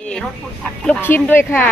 นี่รถพุทธักลูกชิ้นด้วยค่ะ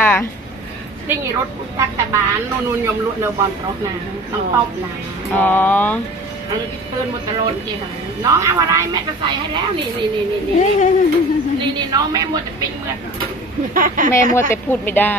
นี่รถพุทธักตะบานโนนุนยมลุเนบอลรถนะต้องตบนะอ๋ออันนี้เตือนมุตโลนที่หาน้องเอาอะไรแม่จะใส่ให้แล้วนี่นี่นี่นี่นี่นี่นี่น้องแม่มัวแต่ปิ้งเมื่อแม่มัวแต่พูดไม่ได้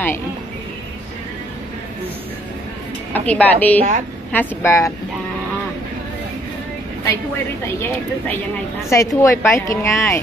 เอากี่บาทดีห้าสิบบาทจ้าใส่ถ้วยหรือใส่แยกหรือใส่ยังไงคะใส่ถ้วยไปกินง่าย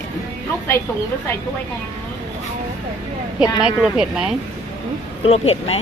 ลูกใส่ถุงหรือใส่ถ้วยคะ เผ็ดไหมกลัวเผ็ดไหมกลัวเผ็ดไหม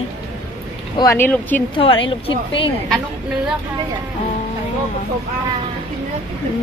โอ้อันนี้ลูกชิ้นทอดอันนี้ลูกชิ้นปิ้งอันนุเนื้อค่ะอ๋อใส่โลผสมอากินเนื้อกินอื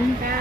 มจ้า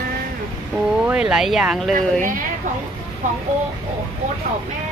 โอ้ยหลายอย่างเลยแม่ของของโอโอโอตอบแม่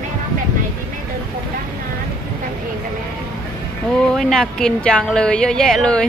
แม่รับแบบไหนที่แม่เดินคงได้นะลูกชิ้นทำเองกันแม่โอ้ยน่ากินจังเลย เยอะแยะเลย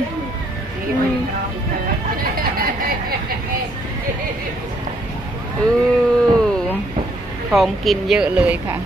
ของกินเยอะเลยค่ะ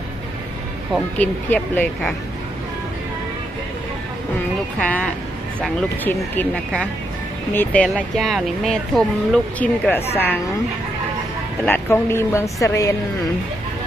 ของกินเพียบเลยค่ะ ลูกค้าสั่งลูกชิ้นกินนะคะ มีแต่ละเจ้านี่แม่ทมลูกชิ้นกระสัง ตลาดของดีเมืองสเร็น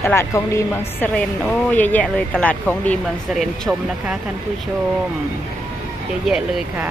ตลาดของดีเมืองสเร็น โอ้เยอะแยะเลยตลาดของดีเมืองสเร็นชมนะคะ ท่านผู้ชม เยอะแยะเลยค่ะ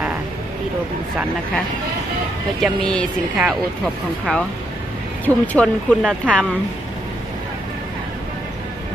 ที่โรบินสันนะคะก็จะมีสินค้าโอท็อปของเขา ชุมชนคุณธรรม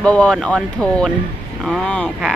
บวรออนโทนอ๋อค่ะ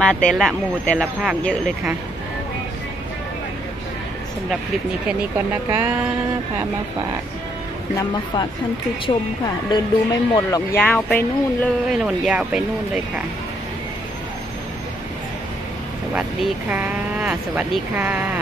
มาแต่ละหมู่แต่ละภาคเยอะเลยค่ะสำหรับคลิปนี้แค่นี้ก่อนนะคะ พามาฝากนำมาฝากท่านผู้ชมค่ะ เดินดูไม่หมดหรอกยาวไปนู่นเลยหนนยาวไปนู่นเลยค่ะ สวัสดีค่ะ สวัสดีค่ะ